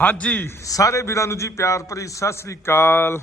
ਹਾਂਜੀ ਸਾਰੇ ਵੀਰਾਂ ਨੂੰ ਜੀ ਪਿਆਰ ਭਰੀ ਸਤਿ ਸ੍ਰੀ ਅਕਾਲ।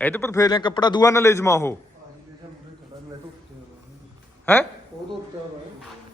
ਇਹਦੇ ਪਰ ਫੇਰ ਲਿਆ ਕੱਪੜਾ ਦੂਆ ਨਾ ਲੈ ਜਮਾ ਉਹ। ਹੈ?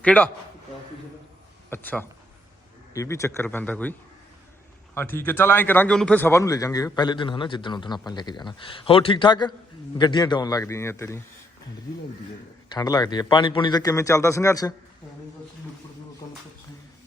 ਕਿਹੜਾ? ਅੱਛਾ ਇਹ ਵੀ ਚੱਕਰ ਪੈਂਦਾ ਕੋਈ। ਹਾਂ ਠੀਕ ਹੈ ਚਲ ਐਂ ਕਰਾਂਗੇ ਉਹਨੂੰ ਫਿਰ ਸਵਾ ਨੂੰ ਲੈ ਜਾਾਂਗੇ। ਪਹਿਲੇ ਦਿਨ ਹਨਾ ਜਿੱਦਣ ਉਦੋਂ ਆਪਾਂ ਲੈ ਕੇ ਜਾਣਾ। ਹੋਰ ਠੀਕ ਠਾਕ? ਗੱਡੀਆਂ ਡਾਉਣ ਲੱਗਦੀਆਂ ਤੇਰੀ ਠੰਡ ਲੱਗਦੀ ਹੈ। ਪਾਣੀ ਪੂਣੀ ਦਾ ਕਿਵੇਂ ਚੱਲਦਾ ਸੰਘਰਸ਼?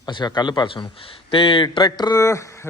ਅੱਛਾ ਕੱਲ ਪਰਸੋਂ ਨੂੰ। ਤੇ ਟਰੈਕਟਰ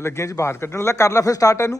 ਲੱਗਿਆ ਜੀ ਬਾਹਰ ਕੱਢਣ। ਲੈ ਕਰ ਲੈ ਫਿਰ ਸਟਾਰਟ ਇਹਨੂੰ।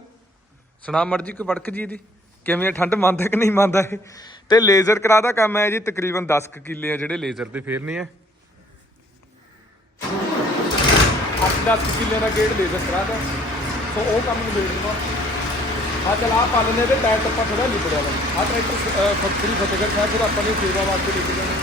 ਸੁਣਾ ਮਰਜ਼ੀ ਕੋਈ ਵੜਕ ਜੀ ਇਹਦੀ। ਕਿਵੇਂ ਆ, ਠੰਡ ਮੰਨਦਾ ਕਿ ਨਹੀਂ ਮੰਨਦਾ ਇਹ? ਤੇ ਲੇਜ਼ਰ ਕਰਾ ਦਾ ਕੰਮ ਹੈ ਜੀ ਤਕਰੀਬਨ 10 ਕੁ ਕਿੱਲੇ ਆ ਜਿਹੜੇ ਲੇਜ਼ਰ ਤੇ ਫੇਰਨੇ ਆ। 8-10 ਕਿੱਲੇ ਦਾ ਗੇੜ ਲੇਜ਼ਰ ਕਰਾ ਦਾ। ਸੋ ਉਹ ਕੰਮ ਨੂੰ ਵੇਚ ਦਵਾ ਆ ਚਲ ਆ ਪਾਲਨੇ ਦੇ ਟਾਇਰ ਟੱਪਾ ਥੋੜਾ ਲਿਬੜਿਆ ਵਾ। ਆ ਟਰੈਕਟਰ ਫੈਕਟਰੀ ਫਤਿਹਗੜ੍ਹ ਸਾਹਿਬ ਫਿਰ ਆਪਾਂ ਨੇ ਸੇਵਾ ਵਾਸਤੇ ਲੈ ਕੇ ਜਾਣਾ।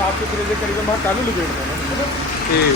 ਸਾਫ਼ ਸੁਥਰੇ ਦੇ ਕਰੀਬ ਮੈਂ ਕੱਲ ਨੂੰ ਲਵੇੜਦਾ ਤੇ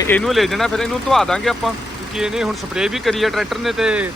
ਇਹ- ਇਹਨੂੰ ਲੈ ਜਾਣਾ, ਫਿਰ ਇਹਨੂੰ ਧਵਾ ਦਾਂਗੇ ਆਪਾਂ, ਕਿਉਂਕਿ ਇਹਨੇ ਹੁਣ ਸਪਰੇਅ ਵੀ ਕਰੀ ਹੈ ਟਰੈਕਟਰ ਨੇ ਤੇ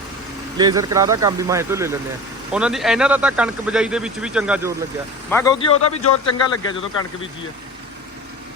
ਲੇਜ਼ਰ ਕਰਾ ਦਾ ਕੰਮ ਵੀ ਮਾਹੇ ਤੋਂ ਲੈ ਲੈਂਦੇ ਆ। ਉਹਨਾਂ ਦੀ ਇਹਨਾਂ ਦਾ ਤਾਂ ਕਣਕ ਬਜਾਈ ਦੇ ਵਿੱਚ ਵੀ ਚੰਗਾ ਜ਼ੋਰ ਲੱਗਿਆ। ਮੈਂ ਕਹੂੰਗੀ ਉਹਦਾ ਵੀ ਜ਼ੋਰ ਚੰਗਾ ਲੱਗਿਆ ਜਦੋਂ ਕਣਕ ਬੀਜੀ ਹੈ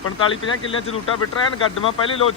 45 50 ਕਿੱਲਿਆਂ ਚ ਰੂਟਾ ਬਿਟਰਾ ਐਨ ਗੱਡਮਾ ਪਹਿਲੇ ਲੋਚ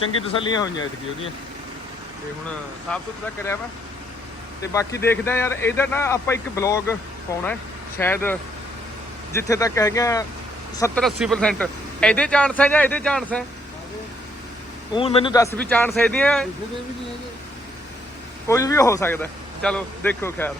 ਚੰਗੀ ਤਸੱਲੀਆਂ ਹੋਈਆਂ ਇਤਕੀ ਉਹਦੀਆਂ। ਤੇ ਹੁਣ ਸਾਫ਼ ਸੁਥਰਾ ਕਰਿਆ ਵਾ। ਤੇ ਬਾਕੀ ਦੇਖਦੇ ਆ ਯਾਰ, ਇਹਦਾ ਨਾ ਆਪਾਂ ਇੱਕ ਬਲੌਗ ਪਾਉਣਾ ਹੈ, ਸ਼ਾਇਦ ਜਿੱਥੇ ਤੱਕ ਹੈਗਾ 70 80% ਇਹਦੇ ਚਾਂਸ ਹੈ ਜਾਂ ਇਹਦੇ ਚਾਂਸ ਹੈ? ਉਹ ਮੈਨੂੰ ਦੱਸ ਵੀ ਚਾਂਸ ਇਹਦੇ ਆ ਕੋਈ ਵੀ ਹੋ ਸਕਦਾ ਚਲੋ ਦੇਖੋ ਖੈਰ।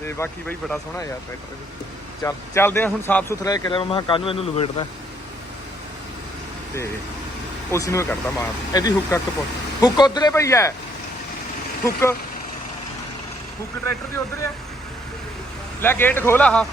ਤੇ ਬਾਕੀ ਬਈ ਬੜਾ ਸੋਹਣਾ ਯਾਰ ਟਰੈਕਟਰ ਚੱਲ ਚੱਲਦੇ ਆ ਹੁਣ ਸਾਫ਼ ਸੁਥਰਾ ਇਹ ਕਰਿਆ। ਮੈਂ ਕਾਨੂੰ ਇਹਨੂੰ ਲਵੇੜਦਾ ਤੇ ਉਸ ਨੂੰ ਕਰਦਾ ਮਾਰ। ਇਹਦੀ ਹੁੱਕ ਕੱਕ ਪੋ ਹੁੱਕ ਉਧਰੇ ਪਈ ਐ ਹੁੱਕ ਹੁੱਕ ਟਰੈਕਟਰ ਦੀ ਉਧਰ ਐ ਲੈ ਗੇਟ ਖੋਲ ਆਹ।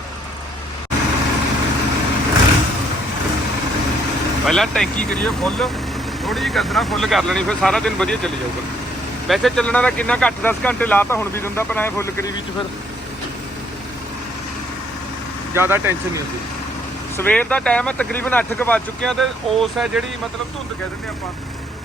ਪਹਿਲਾਂ ਟੈਂਕੀ ਕਰੀਏ ਫੁੱਲ ਥੋੜੀ ਜਿਹੀ ਕਦਨਾ ਫੁੱਲ ਕਰ ਲੈਣੀ, ਫਿਰ ਸਾਰਾ ਦਿਨ ਵਧੀਆ ਚੱਲੀ ਜਾਊਗਾ। ਵੈਸੇ ਚੱਲਣਾ ਦਾ ਕਿੰਨਾ ਘੱਟ 10 ਘੰਟੇ ਲਾ ਤਾਂ ਹੁਣ ਵੀ ਦਿੰਦਾ, ਪਰ ਐ ਫੁੱਲ ਕਰੀ ਵਿੱਚ ਫਿਰ ਜ਼ਿਆਦਾ ਟੈਨਸ਼ਨ ਨਹੀਂ ਹੁੰਦੀ। ਸਵੇਰ ਦਾ ਟਾਈਮ ਹੈ ਤਕਰੀਬਨ 8 ਕੁ ਵੱਜ ਚੁੱਕੇ ਆ ਤੇ ਉਸ ਹੈ ਜਿਹੜੀ ਮਤਲਬ ਧੁੰਦ ਕਹਿ ਦਿੰਦੇ ਆਪਾਂ।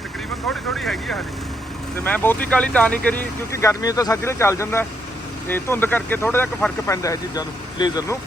ਤਕਰੀਬਨ ਥੋੜੀ ਥੋੜੀ ਹੈਗੀ ਆ ਹਜੇ। ਤੇ ਮੈਂ ਬਹੁਤੀ ਕਾਲੀ ਤਾਂ ਨਹੀਂ ਕਰੀ, ਕਿਉਂਕਿ ਗਰਮੀ ਤਾਂ ਸੱਜਰੇ ਚੱਲ ਜਾਂਦਾ। ਤੇ ਧੁੰਦ ਕਰਕੇ ਥੋੜਾ ਜਿਹਾ ਕੁ ਫ਼ਰਕ ਪੈਂਦਾ ਹੈ ਚੀਜ਼ਾਂ ਨੂੰ, ਲੇਜ਼ਰ ਨੂੰ।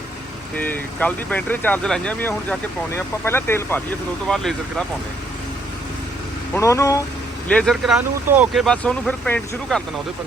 ਤੇ ਕੱਲ ਦੀ ਬੈਟਰੀ ਚਾਰਜ ਲਾਈਆਂ ਵੀ ਹੁਣ ਜਾ ਕੇ ਪਾਉਣੇ ਆਪਾਂ ਪਹਿਲਾਂ ਤੇਲ ਪਾ ਦਈਏ ਫਿਰ ਉਸ ਤੋਂ ਬਾਅਦ ਲੇਜ਼ਰ ਕਰਾ ਪਾਉਣੇ ਆ। ਹੁਣ ਉਹਨੂੰ ਲੇਜ਼ਰ ਕਰਾ ਨੂੰ ਧੋ ਕੇ ਬਸ ਉਹਨੂੰ ਫਿਰ ਪੇਂਟ ਸ਼ੁਰੂ ਕਰ ਦੇਣਾ ਉਹਦੇ ਉੱਪਰ।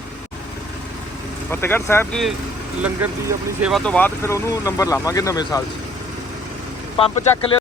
ਫਤਿਹਗੜ੍ਹ ਸਾਹਿਬ ਦੀ ਲੰਗਰ ਦੀ ਆਪਣੀ ਸੇਵਾ ਤੋਂ ਬਾਅਦ ਫਿਰ ਉਹਨੂੰ ਨੰਬਰ ਲਾਵਾਂਗੇ ਨਵੇਂ ਸਾਲ 'ਚ। ਪੰਪ ਚੱਕ ਲਿਆ।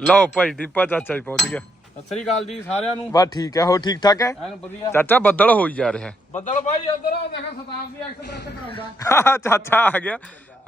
ਲਓ ਭਾਈ ਦੀਪਾ ਚਾਚਾ ਜੀ ਪਹੁੰਚ ਗਿਆ। ਸਤਿ ਸ੍ਰੀ ਅਕਾਲ ਜੀ ਸਾਰਿਆਂ ਨੂੰ। ਬਸ ਠੀਕ ਹੈ ਹੋ ਠੀਕ ਠਾਕ ਹੈ? ਐਨ ਵਧੀਆ। ਚਾਚਾ ਬੱਦਲ ਹੋਈ ਜਾ ਰਿਹਾ। ਬੱਦਲ ਬਾਈ ਉਧਰ ਆ ਦੇਖਾ ਸ਼ਤਾਬਦੀ ਐਕਸਪ੍ਰੈਸ ਕਰਾਉਂਦਾ। ਹੈ ਚਾਚਾ ਆ ਗਿਆ।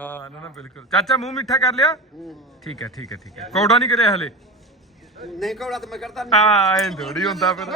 ਹਾਂ ਨਾ ਨਾ ਬਿਲਕੁਲ। ਚਾਚਾ ਮੂੰਹ ਮਿੱਠਾ ਕਰ ਲਿਆ? ਠੀਕ ਹੈ ਠੀਕ ਹੈ ਠੀਕ ਹੈ। ਕੌੜਾ ਨਹੀਂ ਕਰਿਆ ਹਲੇ? ਨਹੀਂ ਕੌੜਾ ਤਾਂ ਮੈਂ ਕਰਦਾ ਨਹੀਂ ਹਾਂ ਐਂ ਥੋੜੀ ਹੁੰਦਾ ਫਿਰ।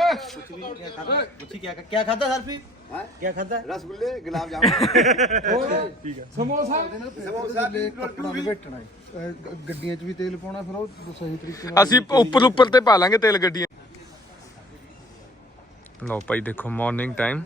ਪੁੱਛੀ ਕੀ ਕੀ ਖਾਦਾ ਸਰਫੀ ਹਾਂ? ਕੀ ਖਾਦਾ ਰਸਗੁੱਲੇ ਗੁਲਾਬ ਜਾਮੁਨ। ਠੀਕ ਸਮੋਸਾ? ਸਮੋਸਾ ਕੱਪੜਾ ਬੈਠਣਾ ਗੱਡੀਆਂ 'ਚ ਵੀ ਤੇਲ ਪਾਉਣਾ ਫਿਰ ਉਹ ਸਹੀ ਤਰੀਕੇ ਨਾਲ ਅਸੀਂ ਉੱਪਰ ਉੱਪਰ ਤੇ ਪਾ ਲਾਂਗੇ ਤੇਲ ਗੱਡੀਆਂ ਲਓ ਭਾਈ ਦੇਖੋ ਮਾਰਨਿੰਗ ਟਾਈਮ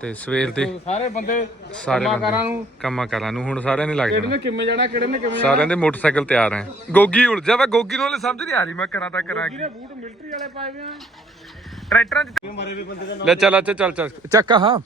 ਤੇ ਸਵੇਰ ਦੇ ਸਾਰੇ ਬੰਦੇ ਸਾਰੇ ਬੰਦੇ ਨੂੰ ਕੰਮਾਂ ਕਾਰਾਂ ਨੂੰ ਹੁਣ ਸਾਰਿਆਂ ਨੇ ਲੱਗ ਕਿਹੜੇ ਜਾਣਾ। ਨੇ ਕਿਵੇਂ ਜਾਣਾ ਕਿਹੜੇ ਨੇ ਕਿਵੇਂ ਸਾਰਿਆਂ ਦੇ ਮੋਟਰਸਾਈਕਲ ਤਿਆਰ ਹੈ। ਗੋਗੀ ਉਲਝਿਆ ਵਾ ਗੋਗੀ ਨੂੰ ਹਲੇ ਸਮਝ ਨਹੀਂ ਆ ਰਹੀ ਮੈਂ ਕਰਾਂ ਤਾਂ ਕਰਾਂ। ਕੀ ਬੂਟ ਮਿਲਟਰੀ ਵਾਲੇ ਪਾਏ ਵੇ ਆ। ਟਰੈਕਟਰਾਂ 'ਚ ਲੈ ਚੱਲ ਅੱਛਾ ਚੱਲ ਚੱਲ। ਚੱਕ ਹਾਂ।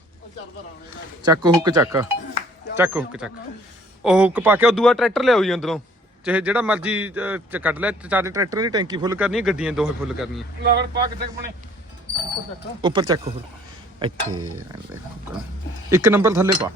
ਚੱਕ ਹੁੱਕ ਚੱਕ। ਚੱਕ ਹੁੱਕ ਚੱਕ। ਉਹ ਹੁੱਕ ਪਾ ਕੇ ਉਹ ਦੂਆ ਟਰੈਕਟਰ ਲਿਆਓ ਜੀ ਅੰਦਰੋਂ। ਚਾਹੇ ਜਿਹੜਾ ਮਰਜ਼ੀ ਕੱਢ ਲੈ ਚਾਰੇ ਟਰੈਕਟਰਾਂ ਦੀ ਟੈਂਕੀ ਫੁੱਲ ਕਰਨੀ ਹੈ ਗੱਡੀਆਂ ਦੋਹੇ ਫੁੱਲ ਕਰਨੀਆਂ। ਲਵਰ ਪਾ ਕੇ ਚੱਕ ਬਣੇ ਉੱਪਰ ਚੱਕ ਹੋਰ। ਇੱਥੇ ਇੱਕ ਨੰਬਰ ਥੱਲੇ ਪਾ।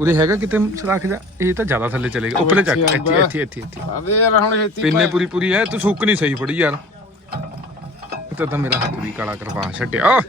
ਉਰੇ ਹੈਗਾ ਕਿਤੇ ਰੱਖ ਜਾ? ਇਹ ਤਾਂ ਜ਼ਿਆਦਾ ਥੱਲੇ ਚਲੇਗਾ ਉੱਪਰੇ ਚੱਕ। ਇੱਥੇ ਇੱਥੇ ਇੱਥੇ ਇੱਥੇ। ਆਵੇ ਯਾਰ ਹੁਣ ਛੇਤੀ ਪਿੰਨੇ ਪੂਰੀ ਪੂਰੀ ਐ। ਤੂੰ ਸੁੱਕ ਨਹੀਂ ਸਹੀ ਫੜੀ ਯਾਰ। ਇਹ ਤਾਂ ਤਾਂ ਮੇਰਾ ਹੱਥ ਵੀ ਕਾਲਾ ਕਰਵਾ ਛੱਡਿਆ।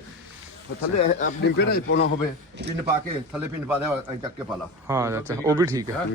ਥੱਲੇ ਆਪਣੀ ਪੇੜਾ ਪਾਉਣਾ ਹੋਵੇ। ਪਿੰਨ ਪਾ ਕੇ ਥੱਲੇ ਪਿੰਨ ਪਾ ਦੇ ਐਂ ਚੱਕ ਕੇ ਪਾ ਲਾ। ਹਾਂ ਚਾਚਾ ਉਹ ਵੀ ਠੀਕ ਹੈ।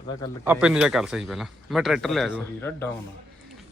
ਪਤਾ ਗੱਲ ਆ ਪਿੰਨ ਜਾ ਕਰ ਸਹੀ ਪਹਿਲਾਂ। ਮੈਂ ਟਰੈਕਟਰ ਲੈ ਆਇਆ ਸੀਗਾ। ਵੀਰ ਡਾਊਨ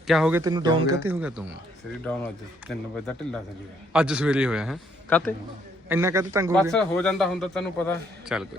ਕੀ ਹੋ ਗਿਆ ਤੈਨੂੰ? ਡਾਊਨ ਕਾਤੇ ਹੋ ਗਿਆ ਤੂੰ? ਸਰੀਰ ਡਾਊਨ ਅੱਜ 3 ਵਜੇ ਦਾ ਢਿੱਲਾ ਸਰੀਰ ਅੱਜ ਸਵੇਰੇ ਹੋਇਆ ਹੈ? ਕਾਤੇ ਇੰਨਾ ਕਾਤੇ ਤੰਗ ਹੋ ਬਸ ਗਿਆ? ਹੋ ਜਾਂਦਾ ਹੁੰਦਾ ਤੈਨੂੰ ਪਤਾ। ਚੱਲ ਕੋਈ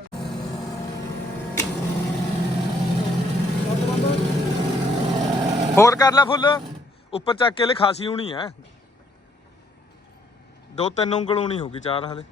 ਹੋਰ ਕਰ ਲੈ ਫੁੱਲ। ਉੱਪਰ ਚੱਕ ਕੇ ਲੈ ਖਾਸੀ ਹੋਣੀ ਹੈ। ਦੋ ਤਿੰਨ ਉਂਗਲ ਹੋਣੀ ਹੋਗੀ ਚਾਰ ਹਲੇ।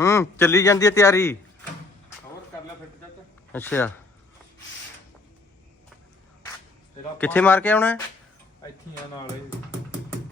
ਹੂੰ ਚੱਲੀ ਜਾਂਦੀ ਹੈ ਤਿਆਰੀ। ਹੋਰ ਕਰ ਲੈ ਫਿੱਟ ਚਾਚਾ। ਅੱਛਾ। ਕਿੱਥੇ ਮਾਰ ਕੇ ਆਉਣਾ ਹੈ? ਇੱਥੇ ਆ ਨਾਲ ਇਹ।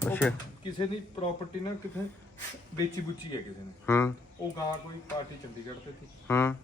ਅੱਛਾ। ਕਿਸੇ ਦੀ ਪ੍ਰਾਪਰਟੀ ਨਾ ਕਿਥੇ ਵੇਚੀ ਬੁੱਚੀ ਹੈ ਕਿਸੇ ਨੇ। ਹੂੰ। ਉਹ ਗਾਂ ਕੋਈ ਪਾਰਟੀ ਚੰਡੀਗੜ੍ਹ ਤੇ ਸੀ। ਹੂੰ।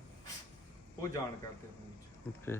ਉਹ ਜਾਣ ਕਰਦੇ ਫੋਨ ਚ। ਓਕੇ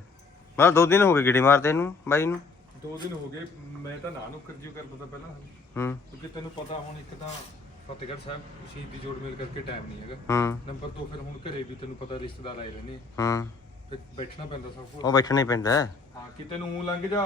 ਮੈਂ ਦੋ ਦਿਨ ਹੋ ਗਏ ਗੇੜੇ ਮਾਰਦੇ ਨੂੰ ਬਾਈ ਨੂੰ। ਦੋ ਦਿਨ ਹੋ ਗਏ। ਮੈਂ ਤਾਂ ਨਾ ਨੁਕਰ ਜਿਉ ਕਰਦਾ ਪਹਿਲਾਂ। ਹੂੰ। ਕਿਉਂਕਿ ਤੈਨੂੰ ਪਤਾ ਹੁਣ ਇੱਕ ਤਾਂ ਫਤਿਹਗੜ੍ਹ ਸਾਹਿਬ ਸ਼ਹੀਦੀ ਜੋੜ ਮੇਲ ਕਰਕੇ ਟਾਈਮ ਨਹੀਂ ਹੈਗਾ। ਹੂੰ। ਨੰਬਰ 2 ਫਿਰ ਹੁਣ ਘਰੇ ਵੀ ਤੈਨੂੰ ਪਤਾ ਰਿਸ਼ਤੇਦਾਰ ਆਏ ਰਹਿੰਦੇ ਆ, ਹੂੰ। ਫਿਰ ਬੈਠਣਾ ਪੈਂਦਾ ਸਭ ਕੁਝ ਉਹ ਬੈਠਣਾ ਹੀ ਪੈਂਦਾ। ਹੈ। ਹਾਂ ਕਿਤੇ ਨੂੰ ਊਂ ਲੰਘ ਜਾ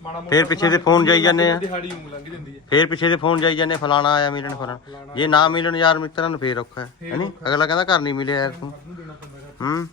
ਮਾੜਾ ਮੋਟਾ ਫਿਰ ਪਿੱਛੇ ਦੇ ਫੋਨ ਜਾਈ ਜਾਂਦੇ ਆ। ਦਿਹਾੜੀ ਊਂ ਲੰਘ ਜਾਂਦੀ ਹੈ ਫੇਰ ਪਿੱਛੇ ਦੇ ਫੋਨ ਜਾਈ ਜਾਂਦੇ ਫਲਾਣਾ ਆਇਆ ਮਿਲਣ ਫਲਾਣਾ। ਜੇ ਨਾ ਮਿਲਣ ਯਾਰ ਮਿੱਤਰਾਂ ਨੂੰ ਫੇਰ ਔਖਾ ਹੈ ਹੈਨੀ ਅਗਲਾ ਕਹਿੰਦਾ ਘਰ ਨਹੀਂ ਮਿਲਿਆ ਯਾਰ ਤੂੰ। ਨੂੰ ਦੇਣਾ ਪੈਂਦਾ ਹੈਗਾ। ਹੂੰ।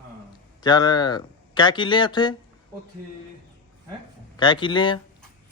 ਹਾਂ। ਚੱਲ ਕਿਆ ਕਿੱਲੇ ਆ ਉੱਥੇ? ਉੱਥੇ ਹੈ? ਕਿਆ ਕਿੱਲੇ ਆ?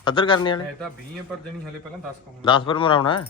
ਪੱਧਰ ਕਰਨੇ ਵਾਲੇ? ਹੈ ਤਾਂ 20 ਹੈ ਪਰ ਜਣੀ ਹਲੇ ਪਹਿਲਾਂ 10 ਕਹੋਣ 10 ਪਰ ਮਰਾਉਣਾ ਹੈ?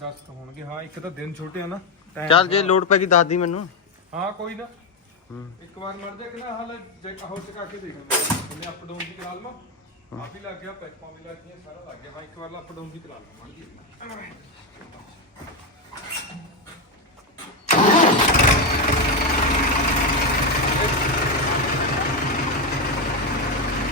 10 ਹੋਣਗੇ ਹਾਂ ਇੱਕ ਤਾਂ ਦਿਨ ਛੋਟੇ ਆ ਨਾ time ਚੱਲ ਜੇ ਲੋਡ ਪੈ ਗਈ ਦੱਸ ਦੀ ਮੈਨੂੰ। ਹਾਂ ਕੋਈ ਨਾ। ਹੂੰ। ਇੱਕ ਵਾਰ ਮਰ ਜਾ ਕਿ ਨਾ ਹਾਲ ਜੇ ਆਹੋ ਚਕਾ ਕੇ ਦੇਖ ਲੈਂਦੇ ਉਹਨੇ ਅਪ ਡਾਊਨ ਦੀ ਕਰਾ ਲਵਾਂ ਆ ਵੀ ਲੱਗ ਗਿਆ ਪੈਪਾਂ ਵੀ ਲੱਗ ਗਈਆਂ ਸਾਰਾ ਲੱਗ ਗਿਆ। ਹਾਂ ਇੱਕ ਵਾਰ ਅਪ ਡਾਊਨ ਦੀ ਕਰਾ ਲਵਾਂ ਮਰ ਜੀ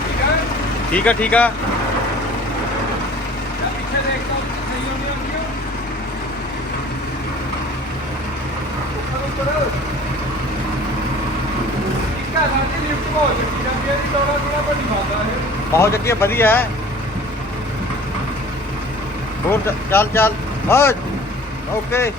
ਠੀਕ ਹੈ ਠੀਕ ਆ ਠੀਕ ਆ ਜਾਂ ਪਿੱਛੇ ਦੇਖ ਤਾਂ ਸਹੀ ਹੋਣੀ ਹੁੰਦੀ ਆ ਉੱਪਰ ਉੱਪਰ ਇੱਕਾ ਸਾਡੀ ਲਿਫਟ ਬਹੁਤ ਚੱਕੀ ਜਾਂਦੀ ਹੈ ਜੀ ਟੋੜਾ ਟੋੜਾ ਵੱਡੀ ਮਾਰਦਾ ਇਹ ਬਹੁਤ ਜੱਗੀ ਵਧੀਆ ਹੈ ਹੋਰ ਚ- ਚੱਲ ਚੱਲ ਹਾਂ ਓਕੇ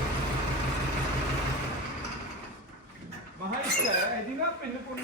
ਮਹਾ ਇੱਕ ਹੈ ਇਹਦੀ ਨਾ ਪਿੰਨ ਪੁੰਨ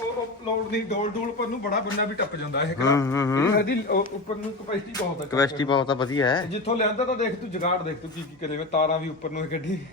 ਉਹ ਅਪਲੋਡ ਨਹੀਂ ਡੋਲ ਡੋਲ ਪਰ ਨੂੰ ਬੜਾ ਬੰਨਾ ਵੀ ਟੱਪ ਜਾਂਦਾ ਇਹ ਹੂੰ, ਹੂੰ, ਹੂੰ। ਇਹਦੀ ਉਹ ਉੱਪਰ ਨੂੰ ਕਪੈਸਿਟੀ ਬਹੁਤ ਹੈ ਕਵੈਸਟੀ ਬਹੁਤ ਆ ਵਧੀਆ ਹੈ। ਜਿੱਥੋਂ ਲਿਆਂਦਾ ਤਾਂ ਦੇਖ ਤੂੰ ਜਗਾੜ ਦੇਖ ਤੂੰ ਕੀ ਕੀ ਕਰੇ ਵੇ ਤਾਰਾਂ ਵੀ ਉੱਪਰ ਨੂੰ ਇਹ ਗੱਡੀ।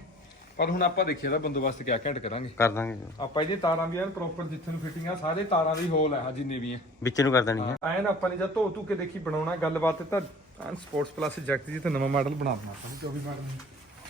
ਪਰ ਹੁਣ ਆਪਾਂ ਦੇਖੀਏ ਦਾ ਬੰਦੋਬਸਤ ਕਿਆ ਘੈਂਟ ਕਰਾਂਗੇ। ਕਰ ਦਾਂਗੇ ਆਪਾਂ ਇਹਦੀ ਤਾਰਾਂ ਵੀ ਐਨ ਪ੍ਰੋਪਰ ਜਿੱਥੇ ਨੂੰ ਫਿਟਿੰਗ ਆ ਸਾਰੇ ਤਾਰਾਂ ਦੀ ਹੋਲ ਆ ਜਿੰਨੇ ਵੀ ਆ। ਵਿੱਚ ਨੂੰ ਕਰ ਦੇਣੀ ਹੈ। ਐਨ ਆਪਾਂ ਨੇ ਜਦ ਧੋ ਧੂ ਕੇ ਦੇਖੀ ਬਣਾਉਣਾ ਗੱਲਬਾਤ ਤਾਂ ਐਨ ਸਪੋਰਟਸ ਪਲੱਸ ਜੈਕਟ ਜੀ ਤੇ ਨਵਾਂ ਮਾਡਲ ਬਣਾ ਦੇਣਾ ਆਪਾਂ ਨੇ 24 ਮਾਡਲ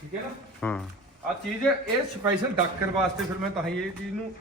ਠੀਕ ਹੈ ਨਾ? ਹੂੰ। ਆ ਚੀਜ਼ ਇਹ ਸਪੈਸ਼ਲ ਡਾਕਰ ਵਾਸਤੇ ਫਿਰ ਮੈਂ ਤਾਂ ਹੀ ਇਹ ਚੀਜ਼ ਨੂੰ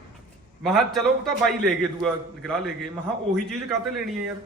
ਮਹਾ ਚਲੋ ਤਾਂ ਬਾਈ ਲੈ ਗਏ ਦੂਆ ਗਰਾ ਲੈ ਗਏ। ਮਹਾ ਉਹੀ ਚੀਜ਼ ਕਾਤੇ ਲੈਣੀ ਹੈ ਯਾਰ?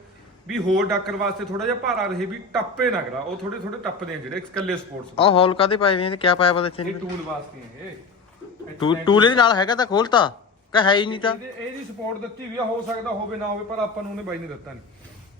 ਵੀ ਹੋਰ ਡਾਕਰ ਵਾਸਤੇ ਥੋੜਾ ਜਿਹਾ ਭਾਰਾ ਰਹੇ ਵੀ ਟੱਪੇ ਨਾ ਕਰਾ ਉਹ ਥੋੜੇ ਥੋੜੇ ਟੱਪਦੇ ਆ ਜਿਹੜੇ ਇਕੱਲੇ ਸਪੋਰਟਸ ਆਹ ਹੌਲ ਕਾਦੇ ਪਾਏ ਹੋਏ ਨੇ ਤੇ ਕਿਆ ਪਾਇਆ ਪਤਾ ਇਹ ਇੱਥੇ ਟੂਲ ਵਾਸਤੇ ਹੈ ਇਹ। ਟੂ ਟੂਲ ਇਹਦੇ ਨਾਲ ਹੈਗਾ ਤਾਂ ਖੋਲਤਾ? ਕਿ ਹੈ ਹੀ ਨਹੀਂ ਤਾਂ? ਇਹਦੇ ਇਹਦੀ ਸਪੋਰਟ ਦਿੱਤੀ ਵੀ ਆ ਹੋ ਸਕਦਾ ਹੋਵੇ ਨਾ ਹੋਵੇ ਪਰ ਆਪਾਂ ਨੂੰ ਉਹਨੇ ਬਾਈ ਨੇ ਦਿੱਤਾ ਨਹੀਂ।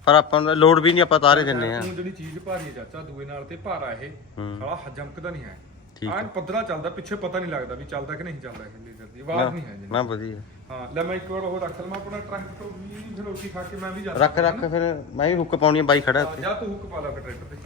ਪਰ ਆਪਾਂ ਨੂੰ ਲੋਡ ਵੀ ਨਹੀਂ ਆਪਾਂ ਤਾਰੇ ਦਿੰਨੇ ਆ। ਹੁਣ ਜਿਹੜੀ ਚੀਜ਼ ਭਾਰੀ ਚਾਚਾ ਦੂਏ ਨਾਲ ਤੇ ਭਾਰਾ ਇਹ। ਹੂੰ। ਸਾਲਾ ਹਜਮਕਦਾ ਨਹੀਂ ਹੈ। ਠੀਕ ਐਨ ਪੱਧਰਾ ਚੱਲਦਾ ਪਿੱਛੇ ਪਤਾ ਨਹੀਂ ਲੱਗਦਾ ਵੀ ਚੱਲਦਾ ਕਿ ਨਹੀਂ ਚੱਲਦਾ ਇਹ ਲੇਜ਼ਰ ਦੀ ਆਵਾਜ਼ ਨਹੀਂ ਹੈ ਜੀ। ਨਾ ਵਧੀਆ। ਹਾਂ ਲੈ ਮੈਂ ਇੱਕ ਵਾਰ ਉਹ ਰੱਖ ਲਵਾਂ ਆਪਣਾ ਟਰੰਕ ਤੋਂ ਵੀ ਫਿਰ ਰੋਟੀ ਖਾ ਕੇ ਮੈਂ ਵੀ ਜਾ ਰੱਖ ਰੱਖ ਫਿਰ ਮੈਂ ਵੀ ਹੁੱਕ ਪਾਉਣੀ ਆ ਬਾਈ ਖੜਾ ਹਾਂ, ਇੱਥੇ। ਜਾ ਤੂੰ ਹੁੱਕ ਪਾ ਲਾ ਟਰੈਕਟਰ ਤੇ।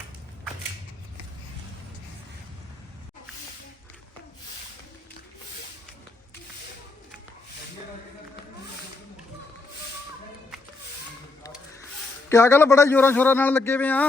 ਕਿਆ ਗੱਲ ਬੜਾ ਜ਼ੋਰਾਂ ਸ਼ੋਰਾਂ ਨਾਲ ਲੱਗੇ ਵੇ ਆ।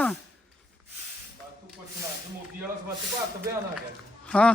ਤੂੰ ਪੁੱਛਣਾ ਮੋਦੀ ਵਾਲਾ ਸਵੱਛ ਭਾਰਤ ਅਭਿਆਨ ਆ ਗਿਆ। ਹਾਂ।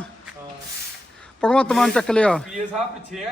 ਭਗਵੰਤ ਮਾਨ ਚੱਕ ਲਿਆ। ਪੀਏ ਸਾਹਿਬ ਪਿੱਛੇ ਹੈ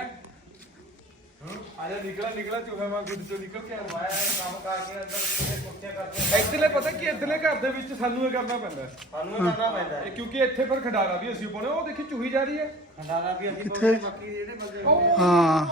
ਹਾਂ ਆ ਜਾ ਨਿਕਲਾ ਨਿਕਲਾ ਚੂਹਾ ਵਾਂ ਗੁੱਡ ਚੋਂ ਨਿਕਲ ਕੇ ਆਇਆ ਹੈ ਕੰਮ ਕਰਕੇ ਅੰਦਰ ਕਿਤੇ ਕਰਕੇ ਇੱਧਰਲੇ ਪਤਾ ਕੀ ਇੱਧਰਲੇ ਘਰ ਦੇ ਵਿੱਚ ਸਾਨੂੰ ਇਹ ਕਰਨਾ ਪੈਂਦਾ। ਸਾਨੂੰ ਹੀ ਕਰਨਾ ਪੈਂਦਾ ਇਹ ਕਿਉਂਕਿ ਇੱਥੇ ਪਰ ਖੰਡਾਰਾ ਵੀ ਅਸੀਂ ਪਾਉਣੇ ਉਹ ਦੇਖੀ ਚੂਹੀ ਜਾ ਰਹੀ ਹੈ ਖੰਡਾਰਾ ਵੀ ਅਸੀਂ ਕਿੱਥੇ? ਬਾਕੀ ਜਿਹੜੇ ਬੰਦੇ ਹਾਂ।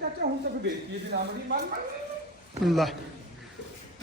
ਚਾਚਾ ਹੁਣ ਤੱਕ ਬੇਇੱਜ਼ਤੀ ਇਹਦੇ ਨਾਮ ਦੀ ਮਨ ਲੈ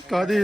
ਕਾਦੀ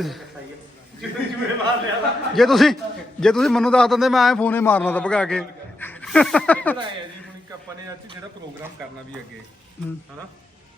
ਜੇ ਤੁਸੀਂ ਜੇ ਤੁਸੀਂ ਮੈਨੂੰ ਦੱਸ ਦਿੰਦੇ ਮੈਂ ਐ ਫੋਨ ਹੀ ਮਾਰਨਾ ਤਾਂ ਭਗਾ ਕੇ। ਇੱਧਰ ਆਏ ਆ ਜੀ ਹੁਣ ਇੱਕ ਆਪਾਂ ਨੇ ਅੱਜ ਜਿਹੜਾ ਪ੍ਰੋਗਰਾਮ ਕਰਨਾ ਵੀ ਅੱਗੇ। ਹਨਾ?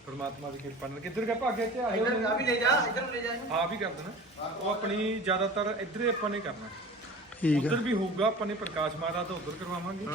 ਪਰਮਾਤਮਾ ਦੀ ਕਿਰਪਾ ਨਾਲ। ਕਿੱਧਰ ਗਿਆ ਭਾਗਿਆ ਤੇ ਆਇਓ ਆ ਵੀ ਲੈ ਜਾ ਇੱਧਰ ਲੈ ਜਾ। ਆਪ ਹੀ ਕਰ ਦੇਣਾ। ਉਹ ਆਪਣੀ ਜ਼ਿਆਦਾਤਰ ਇੱਧਰ ਹੀ ਆਪਾਂ ਨੇ ਕਰਨਾ। ਠੀਕ ਉਧਰ ਵੀ ਹੋਊਗਾ ਆਪਾਂ ਨੇ ਪ੍ਰਕਾਸ਼ ਮਹਾਰਾਜ ਦਾ ਉਧਰ ਕਰਵਾਵਾਂਗੇ।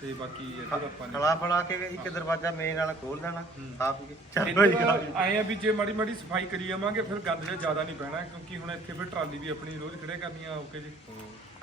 ਤੇ ਬਾਕੀ ਇੱਧਰ ਆਪਾਂ ਨੇ ਖਲਾ ਫਲਾ ਕੇ ਇੱਕ ਦਰਵਾਜ਼ਾ ਮੇਨ ਵਾਲਾ ਖੋਲ ਦੇਣਾ ਸਾਫ਼ ਹੀ ਇੱਧਰ ਆਏ ਆ ਵੀ ਜੇ ਮਾੜੀ ਮਾੜੀ ਸਫ਼ਾਈ ਕਰੀ ਜਾਵਾਂਗੇ ਫਿਰ ਗੰਦ ਜਿਹਾ ਜ਼ਿਆਦਾ ਨਹੀਂ ਪੈਣਾ ਕਿਉਂਕਿ ਹੁਣ ਇੱਥੇ ਫਿਰ ਟਰਾਲੀ ਵੀ ਆਪਣੀ ਰੋਜ਼ ਖੜੇ ਕਰਨੀ ਆ ਓਕੇ ਜੀ।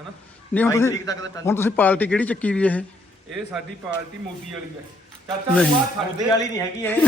ਹਨਾ? ਨਹੀਂ ਹੁਣ ਤੁਸੀਂ ਹੁਣ ਪਾਰਟੀ ਕਿਹੜੀ ਚੱਕੀ ਵੀ ਇਹ? ਇਹ ਸਾਡੀ ਪਾਰਟੀ ਮੋਦੀ ਵਾਲੀ ਹੈ। ਚਾਚਾ ਛੱਡ ਦੇ ਵਾਲੀ ਨਹੀਂ ਹੈਗੀ ਇਹ।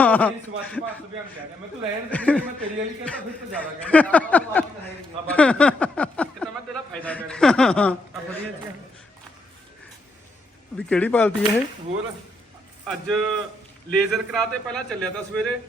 ਹਾਂ ਇਹ ਸਵੱਛ ਭਾਰਤ ਅਭਿਆਨ ਕਹਿ ਰਿਹਾ। ਮੈਂ ਤੂੰ ਰਹਿਣ ਦੇ ਮੈਂ ਤੇਰੀ ਵਾਲੀ ਕਹਿੰਦਾ ਫਿਰ ਤਾਂ ਜ਼ਿਆਦਾ ਕਹਿੰਦਾ ਆ ਬਸ ਇੱਕ ਤਾਂ ਮੈਂ ਤੇਰਾ ਫਾਇਦਾ ਕਰਨਾ ਆ ਬੜੀਆਂ ਚੀਜ਼ਾਂ ਵੀ ਕਿਹੜੀ ਪਾਰਟੀ ਇਹ? ਹੋਰ ਅੱਜ ਲੇਜ਼ਰ ਕਰਾ ਤੇ ਪਹਿਲਾਂ ਚੱਲਿਆ ਤਾਂ ਸਵੇਰੇ।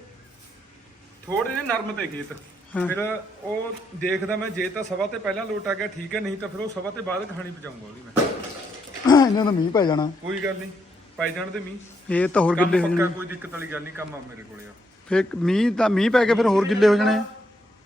ਥੋੜੇ ਜਿਹੇ ਨਰਮ ਤੇ ਖੇਤ। ਫਿਰ ਉਹ ਦੇਖਦਾ ਮੈਂ ਜੇ ਤਾਂ ਸਵਾ ਤੇ ਪਹਿਲਾਂ ਲੋਟ ਆ ਗਿਆ ਠੀਕ ਹੈ ਨਹੀਂ ਤਾਂ ਫਿਰ ਉਹ ਸਵਾ ਤੇ ਬਾਅਦ ਕਹਾਣੀ ਪਹੁੰਚਾਉਂਗਾ ਉਹਦੀ ਮੈਂ। ਇਹਨਾਂ ਦਾ ਮੀਂਹ ਪੈ ਜਾਣਾ। ਕੋਈ ਗੱਲ ਨਹੀਂ ਪਾਈ ਜਾਣ ਦੇ ਮੀਂਹ। ਇਹ ਤਾਂ ਹੋਰ ਗਿੱਲੇ ਹੋ ਜਾਣੇ। ਕੋਈ ਦਿੱਕਤ ਵਾਲੀ ਗੱਲ ਨਹੀਂ ਕੰਮ ਆ ਮੇਰੇ ਕੋਲੇ ਆ। ਫੇਰ ਮੀਂਹ ਤਾਂ ਮੀਂਹ ਪੈ ਕੇ ਫਿਰ ਹੋਰ ਗਿੱਲੇ ਹੋ ਜਾਣੇ।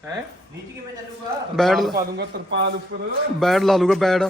ਹੈ? ਨੀਚ ਕਿਵੇਂ ਚੱਲੂਗਾ? ਬੈਡ ਪਾ ਦੂੰਗਾ ਤਰਪਾਲ ਉੱਪਰ। ਬੈਡ ਲਾ ਲੂਗਾ ਬੈਡ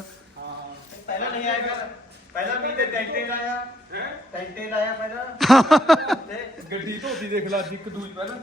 ਪਹਿਲਾਂ ਨਹੀਂ ਆਇਆ ਪਹਿਲਾਂ ਵੀ ਤੇ ਟੈਂਟੇ ਲਾਇਆ ਹੈ? ਟੈਂਟੇ ਲਾਇਆ ਪਹਿਲਾਂ। ਗੱਡੀ ਧੋਤੀ ਦੇਖ ਲਾ ਅੱਜ ਇੱਕ ਦੂਜੀ ਪਹਿਲਾਂ।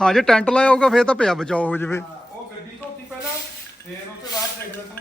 ਹਾਂ ਜੇ ਟੈਂਟ ਲਾਇਆ ਹੋਊਗਾ ਫੇਰ ਤਾਂ ਪਿਆ ਬਚਾਓ ਹੋ ਜਾਵੇ। ਉਹ ਗੱਡੀ ਧੋਤੀ ਪਹਿਲਾਂ ਫੇਰ ਉਸ ਤੋਂ ਬਾਅਦ ਲੈ ਤੂੰ।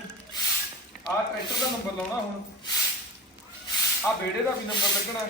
ਆਹ ਟਰੈਕਟਰ ਦਾ ਨੰਬਰ ਲਾਉਣਾ ਹੁਣ। ਆਹ ਬੇੜੇ ਦਾ ਵੀ ਨੰਬਰ ਲੱਗਣਾ।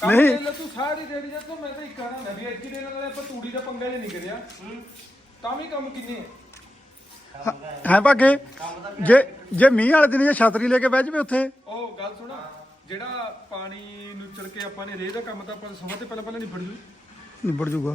ਕੰਮ ਨਹੀਂ। ਲੈ ਤੂੰ ਸਾਰੀ ਜਿਹੜੀ ਜਦ ਤੋਂ ਮੈਂ ਤਾਂ ਇੱਕ ਆਣਾ ਨਵੀਂ ਐਚੀ ਦੇ ਨਾਲ ਆਪਾਂ ਤੂੜੀ ਦਾ ਪੰਗਾ ਜਿਹਾ ਨਹੀਂ ਕਰਿਆ। ਤਾਂ ਵੀ ਕੰਮ ਕਿੰਨੇ ਆ? ਹੈ। ਭਾਗੇ? ਜੇ ਜੇ ਮੀਂਹ ਵਾਲੇ ਦਿਨ ਜੇ ਛਤਰੀ ਲੈ ਕੇ ਬਹਿ ਜਾਵੇ ਉੱਥੇ। ਉਹ ਗੱਲ ਸੁਣਾ। ਜਿਹੜਾ ਪਾਣੀ ਨੂੰ ਚੜ ਕੇ ਆਪਾਂ ਨੇ ਰੇਹ ਦਾ ਕੰਮ ਤਾਂ ਆਪਾਂ ਸਮਾਂ ਤੇ ਪਹਿਲਾਂ ਪਹਿਲਾਂ ਨਿਬੜ ਜੂ। ਨਿਬੜ ਜੂਗਾ।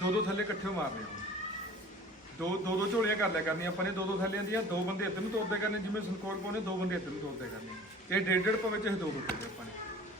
ਦੋ ਦੋ ਥੱਲੇ ਇਕੱਠੇ ਮਾਰਨੇ ਆ। ਦੋ ਦੋ ਦੋ ਝੋਲੀਆਂ ਕਰ ਲਿਆ ਕਰਨੀਆਂ। ਆਪਾਂ ਨੇ ਦੋ ਦੋ ਥੱਲਿਆਂ ਦੀਆਂ ਦੋ ਬੰਦੇ ਇੱਧਰ ਨੂੰ ਤੋੜਦੇ ਕਰਨੇ। ਜਿਵੇਂ ਸੰਕੋਰ ਪਾਉਣੇ ਦੋ ਬੰਦੇ ਇੱਧਰ ਨੂੰ ਤੋੜਦੇ ਕਰਨੇ। ਇਹ ਡੇਢ ਡੇਢ ਪਵੇ ਚਾਹੇ ਦੋ ਦੋ ਤੋੜਦੇ ਆਪਾਂ ਨੇ।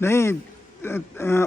ਨਹੀਂ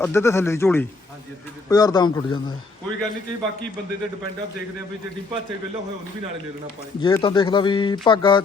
ਅੱਧੇ ਤੇ ਥੱਲੇ ਦੀ ਝੋਲੀ। ਹਾਂਜੀ ਅੱਧੇ ਦੇ ਉਹ ਯਾਰ ਦਾਮ ਟੁੱਟ ਜਾਂਦਾ ਹੈ। ਕੋਈ ਗੱਲ ਨਹੀਂ ਕਿ ਬਾਕੀ ਬੰਦੇ ਤੇ ਡਿਪੈਂਡ ਆ ਦੇਖਦੇ ਆ ਵੀ ਜੇ ਡੀਪਾਚੇ ਵੇਲੇ ਹੋਏ ਉਹਨੂੰ ਵੀ ਨਾਲੇ ਲੈ ਲੈਣਾ ਆਪਾਂ ਨੇ। ਜੇ ਤਾਂ ਦੇਖ ਲਾ ਵੀ ਭਾਗਾ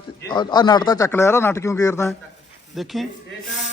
ਆ ਨਟ ਤਾਂ ਚੱਕ ਲਿਆ ਯਾਰ ਆਹ ਨਟ ਕਿਉਂ ਗੇਰਦਾ ਹੈ? ਦੇਖੀ। ਇਹ ਤਾਂ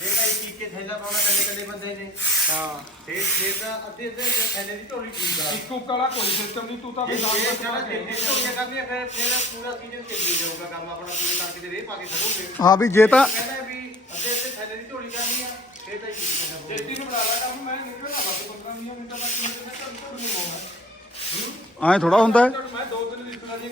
ਜੇ ਤਾਂ ਇੱਕ ਇੱਕ ਥੈਲਾ ਪਾਉਣਾ ਕੱਲੇ ਕੱਲੇ ਬੰਦੇ ਨੇ। ਹਾਂ। ਤੇ ਜੇ ਤਾਂ ਅੱਧੇ ਅੱਧੇ ਥੈਲੇ ਦੀ ਢੋਲੀ ਠੀਕ ਆ। ਇੱਕੋ ਕਾਲਾ ਕੋਈ ਸਿਸਟਮ ਨਹੀਂ ਤੂੰ ਤਾਂ ਜੇ ਵਿਧਾਨ ਜੇ ਦਾ ਸਾਰਾ ਸਵਾਲ ਕਿੰਨੇ ਢੋਲੀਆਂ ਕਰਨੀਆਂ ਫਿਰ ਫਿਰ ਪੂਰਾ ਸੀਜ਼ਨ ਚੱਲੀ ਜਾਊਗਾ ਕੰਮ ਆਪਣਾ ਪੂਰੇ ਕਰਕੇ ਤੇ ਰੇ ਪਾ ਕੇ ਖੜੋਗੇ। ਹਾਂ ਵੀ ਜੇ ਤਾਂ ਕਹਿੰਦਾ ਵੀ ਅੱਧੇ ਅੱਧੇ ਥੈਲੇ ਦੀ ਢੋਲੀ ਕਰਨੀ ਆ ਫਿਰ ਤਾਂ ਠੀਕ ਹੈ ਜੇਤੀ ਨੂੰ ਬੁਲਾ ਲਾ ਕੰਮ ਮੈਂ ਨਿਕਲਣਾ ਬਸ 15 20 ਮਿੰਟਾਂ ਤੱਕ ਮੈਂ ਤੇ ਘਰ ਤੋਂ ਨਹੀਂ ਆਉਣਾ ਐਂ ਥੋੜਾ ਹੁੰਦਾ ਹੈ ਚੱਲ ਮੈਂ ਦੋ ਦਿਨ ਰਿਸ਼ਤੇਦਾਰੀਆਂ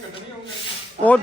ਕੱਢਣੀਆਂ ਹੋਣਗੀਆਂ ਉਹ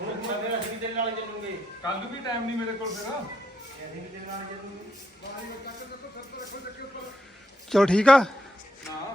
ਹੁਣ ਫਿਰ ਅਸੀਂ ਵੀ ਤੇਰੇ ਨਾਲ ਚੱਲੂਗੇ ਕੱਲ ਵੀ ਟਾਈਮ ਨਹੀਂ ਮੇਰੇ ਕੋਲ ਫਿਰ ਅਸੀਂ ਵੀ ਤੇਰੇ ਨਾਲ ਚੱਲੂਗੇ ਚਲ ਠੀਕ ਆ ਨਾ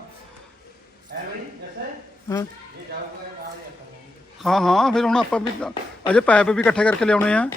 ਹੈ ਬਈ ਜੈਸੇ ਹਾਂ ਇਹ ਜਾਊਗਾ ਨਾਲ ਹੀ ਆਪਾਂ ਹਾਂ ਹਾਂ ਫਿਰ ਹੁਣ ਆਪਾਂ ਵੀ ਅਜੇ ਪੈਪ ਵੀ ਇਕੱਠੇ ਕਰਕੇ ਲਿਆਉਣੇ ਆ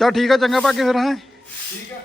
ਚਲ ਠੀਕ ਆ ਚੰਗਾ ਭਾਗੇ ਫਿਰ ਹੈ। ਠੀਕ ਹੈ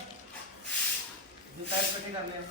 ਪੈਰ ਇਕੱਠੇ ਕਰਨੇ ਆ।